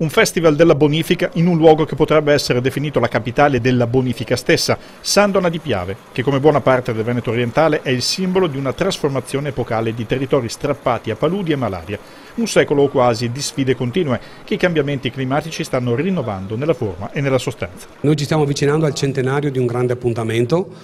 Un festival della bonifica in un luogo che potrebbe essere definito la capitale della bonifica stessa, Sandona di Piave, che come buona parte del Veneto orientale è il simbolo di una trasformazione epocale di territori strappati a paludi e malaria. Un secolo o quasi di sfide continue che i cambiamenti climatici stanno rinnovando nella forma e nella sostanza. Noi ci stiamo avvicinando al centenario di un grande appuntamento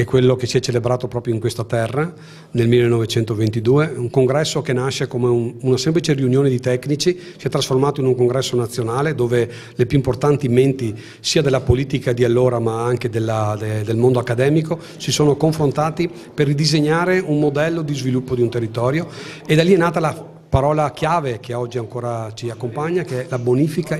che è quello che si è celebrato proprio in questa terra nel 1922, un congresso che nasce come un, una semplice riunione di tecnici, si è trasformato in un congresso nazionale dove le più importanti menti sia della politica di allora ma anche della, de, del mondo accademico si sono confrontati per ridisegnare un modello di sviluppo di un territorio e da lì è nata la parola chiave che oggi ancora ci accompagna che è la bonifica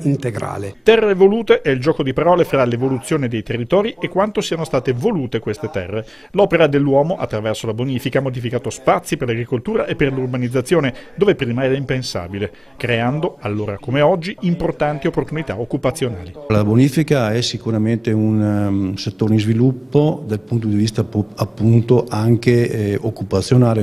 integrale. Terre evolute è il gioco di parole fra l'evoluzione dei territori e quanto siano state volute queste terre. L'opera dell'uomo attraverso la bonifica ha modificato spazi per l'agricoltura e per l'urbanizzazione dove prima era impensabile, creando allora come oggi importanti opportunità occupazionali. La bonifica è sicuramente un um, settore in sviluppo dal punto di vista appunto anche eh, occupazionale.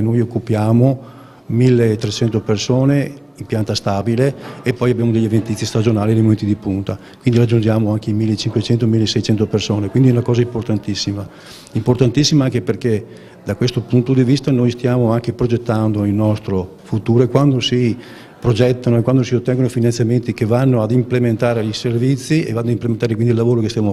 Noi occupiamo 1300 persone in pianta stabile e poi abbiamo degli eventizi stagionali nei momenti di punta, quindi raggiungiamo anche i 1500-1600 persone, quindi è una cosa importantissima. Importantissima anche perché da questo punto di vista noi stiamo anche progettando il nostro futuro e quando si progettano e quando si ottengono finanziamenti che vanno ad implementare i servizi e vanno ad implementare quindi il lavoro che stiamo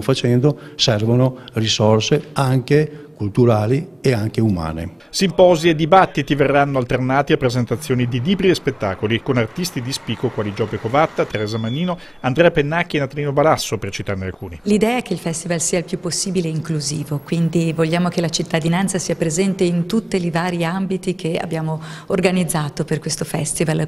facendo, servono risorse anche culturali e anche umane. Simposi e dibattiti verranno alternati a presentazioni di libri e spettacoli con artisti di spicco quali Giobbe Covatta, Teresa Manino, Andrea Pennacchi e Natalino Balasso per citarne alcuni. L'idea è che il festival sia il più possibile inclusivo, quindi vogliamo che la cittadinanza sia presente in tutti i vari ambiti che abbiamo organizzato per questo festival,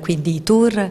quindi i tour,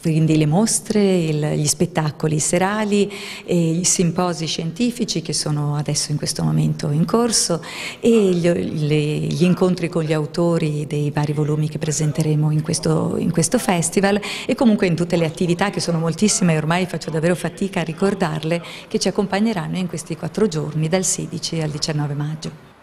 quindi le mostre, il, gli spettacoli serali i simposi scientifici che sono adesso in questo momento in corso e gli, le, gli incontri con gli autori dei vari volumi che presenteremo in questo, in questo festival e comunque in tutte le attività che sono moltissime e ormai faccio davvero fatica a ricordarle che ci accompagneranno in questi quattro giorni dal 16 al 19 maggio.